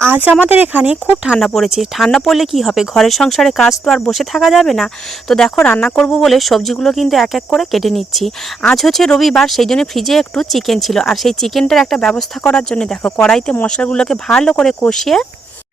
আজ আমাদের এখানে খুব ঠান্ডা পড়েছে। ঠান্ডা পড়লে কি হবে? ঘরের সংসারে কাজ তো আর বসে থাকা যাবে না। তো দেখো, রান্না করব বলে সবজিগুলো কিন্তু এক এক করে কেটে নিচ্ছি। আজ হচ্ছে রবিবার, সেই জন্য ফ্রিজে একটু চিকেন ছিল। আর সেই চিকেনটার একটা ব্যবস্থা করার জন্য দেখো, কড়াইতে মশলাগুলোকে ভালো করে কষিয়ে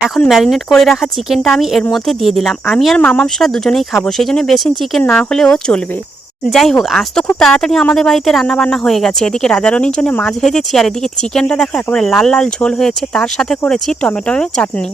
এখন ম্যারিনেট করে রাখা চিকেনটা আমি এর মধ্যে দিয়ে দিলাম। আমি আর মামামসরা দুজনেই খাব, সেই জন্য বেশি চিকেন না হলেও চলবে। যাই হোক আজ তো খুব তাড়াতাড়ি আমাদের বাড়িতে রান্না বান্না হয়ে গেছে। এদিকে রাজারনির জন্য মাছ ভেজেছি আর এদিকে চিকেনটা দেখো একেবারে লাল লাল ঝোল হয়েছে। তার সাথে করেছি টমেটো চাটনি।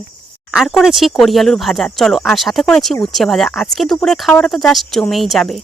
আর করেছি করিয়ালুর ভাজা। চলো, আর সাথে করেছি উচ্ছে ভাজা। আজকে দুপুরে খাওয়াটা তো জাস্ট জমেই যাবে।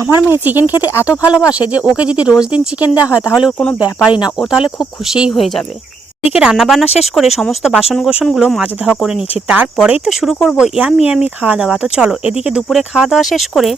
আমার মেয়ে চিকেন খেতে এত ভালোবাসে যে ওকে যদি রোজ দিন চিকেন দেওয়া হয় তাহলে ওর কোনো ব্যাপারই না। ও তাহলে খুব খুশিই হয়ে যাবে। এদিকে রান্নাবান্না শেষ করে সমস্ত বাসন গোসনগুলো মাজা ধোয়া করে নিচ্ছি। তারপরেই তো শুরু করব ইয়ামি ইয়ামি খাওয়া দাওয়া। তো চলো, এদিকে দুপুরে খাওয়া দাওয়া শেষ করে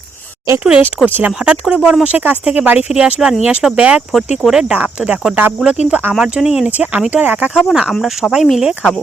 একটু রেস্ট করছিলাম। হঠাৎ করে বরমশাই কাছ থেকে বাড়ি ফিরে আসলো আর নিয়ে আসলো ব্যাগ, ভর্তি করে ডাব। তো দেখো, ডাবগুলো কিন্তু আমার জন্যই এনেছে, আমি তো আর একা খাব না, আমরা সবাই মিলে খাব।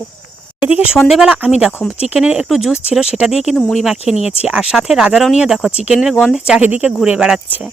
এদিকে সন্ধেবেলা আমি দেখো, চিকেনের একটু জুস ছিল, সেটা দিয়ে কিন্তু মুড়ি মাখিয়ে নিয়েছি। আর সাথে রাজারনিও দেখো, চিকেনের গন্ধে চারিদিকে ঘুরে বেড়াচ্ছে।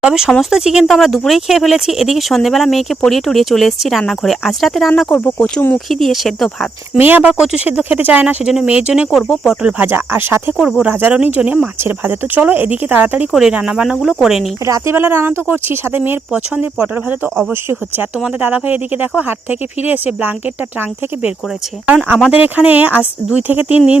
তবে সমস্ত চিকেন তো আমরা দুপুরেই খেয়ে ফেলেছি। এদিকে সন্ধেবেলা মেয়েকে পরিয়ে টরিয়ে চলে এসেছি রান্নাঘরে। আজ রাতে রান্না করব কচু মুখি দিয়ে সেদ্ধ ভাত। মেয়ে আবার কচু সেদ্ধ খেতে চায় না, সেজন্য মেয়ের জন্য করব পটল ভাজা। আর সাথে করব রাজারণীর জন্য মাছের ভাজা। তো চলো এদিকে তাড়াতাড়ি করে রান্না বান্নাগুলো করে নিই। রাতেবেলা রান্না তো করছি, সাথে মেয়ের পছন্দের পটল ভাজা তো অবশ্যই হচ্ছে। আর তোমাদের দাদাভাই এদিকে দেখো হাট থেকে ফিরে এসে ব্ল্যাঙ্কেটটা ট্রাঙ্ক থেকে বের করেছে। কারণ আমাদের এখানে আজ দুই থেকে তিন দিন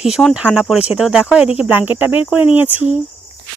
ভীষণ ঠান্ডা পড়েছে। তো দেখো এদিকে ব্ল্যাঙ্কেটটা বের করে নিয়েছি।